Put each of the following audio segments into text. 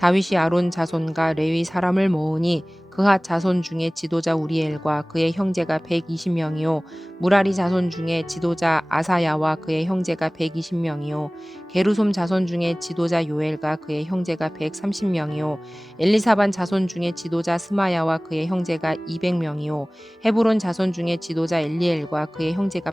다윗이 아론 자손과 레위 사람을 모으니 그핫 자손 중에 지도자 우리엘과 그의 형제가 120명이요. 무라리 자손 중에 지도자 아사야와 그의 형제가 120명이요. 게루솜 자손 중에 지도자 요엘과 그의 형제가 130명이요. 엘리사반 자손 중에 지도자 스마야와 그의 형제가 200명이요. 헤브론 자손 중에 지도자 엘리엘과 그의 형제가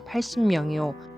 80명이요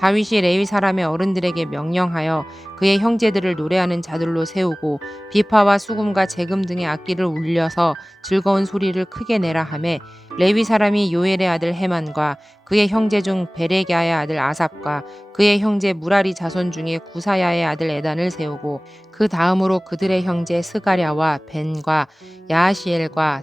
다윗이 레위 사람의 어른들에게 명령하여 그의 형제들을 노래하는 자들로 세우고 비파와 수금과 재금 등의 악기를 울려서 즐거운 소리를 크게 내라 하매 레위 사람이 요엘의 아들 헤만과 그의 형제 중 베레갸의 아들 아삽과 그의 형제 무라리 자손 중에 구사야의 아들 에단을 세우고 그 다음으로 그들의 형제 스가랴와 벤과 야하시엘과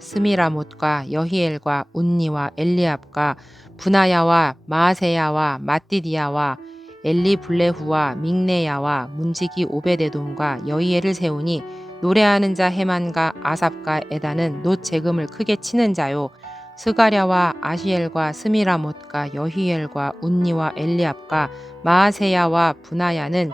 스미라못과 여히엘과 운니와 엘리압과 분하야와 마아세야와 마띠디야와 엘리 블레후와 믹네야와 문지기 오베데돔과 여이엘을 세우니 노래하는 자 헤만과 아삽과 에다는 놋 재금을 크게 치는 자요 스가랴와 아시엘과 스미라못과 여히엘과 운니와 엘리압과 마아세야와 분하야는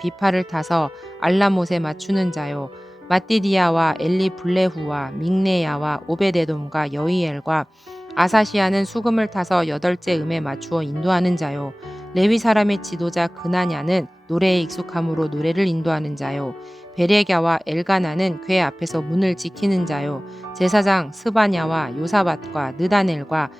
비파를 타서 알라못에 맞추는 자요 마띠디야와 엘리 블레후와 믹네야와 오베데돔과 여이엘과 아사시아는 수금을 타서 여덟째 음에 맞추어 인도하는 자요. 레위 사람의 지도자 그나냐는 노래에 익숙함으로 노래를 인도하는 자요. 베레갸와 엘가나는 궤 앞에서 문을 지키는 자요. 제사장 스바냐와 요사밭과 느다넬과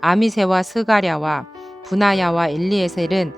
아미세와 스가랴와 분하야와 엘리에셀은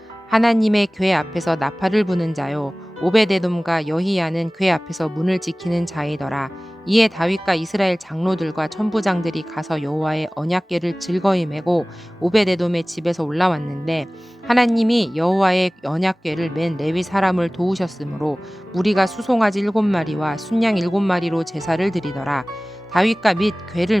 하나님의 궤 앞에서 나팔을 부는 자요. 오베데돔과 여히야는 궤 앞에서 문을 지키는 자이더라. 이에 다윗과 이스라엘 장로들과 천부장들이 가서 여호와의 언약궤를 즐거이 메고 오베데돔의 집에서 올라왔는데 하나님이 여호와의 언약궤를 맨 레위 사람을 도우셨으므로 무리가 수송아지 일곱 마리와 순양 일곱 마리로 제사를 드리더라. 다윗과 및 궤를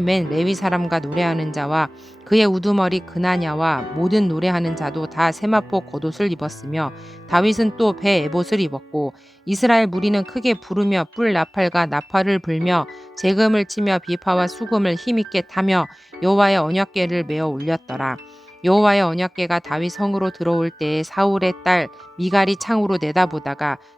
맨 레위 사람과 노래하는 자와 그의 우두머리 그나냐와 모든 노래하는 자도 다 세마포 겉옷을 입었으며 다윗은 또 배 에봇을 입었고 이스라엘 무리는 크게 부르며 뿔 나팔과 나팔을 불며 재금을 치며 비파와 수금을 힘있게 타며 여호와의 언약궤를 메어 올렸더라. 여호와의 언약궤가 다윗 성으로 들어올 때에 사울의 딸 미갈이 창으로 내다보다가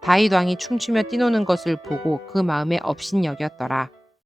다윗 왕이 춤추며 뛰노는 것을 보고 그 마음에 업신 여겼더라.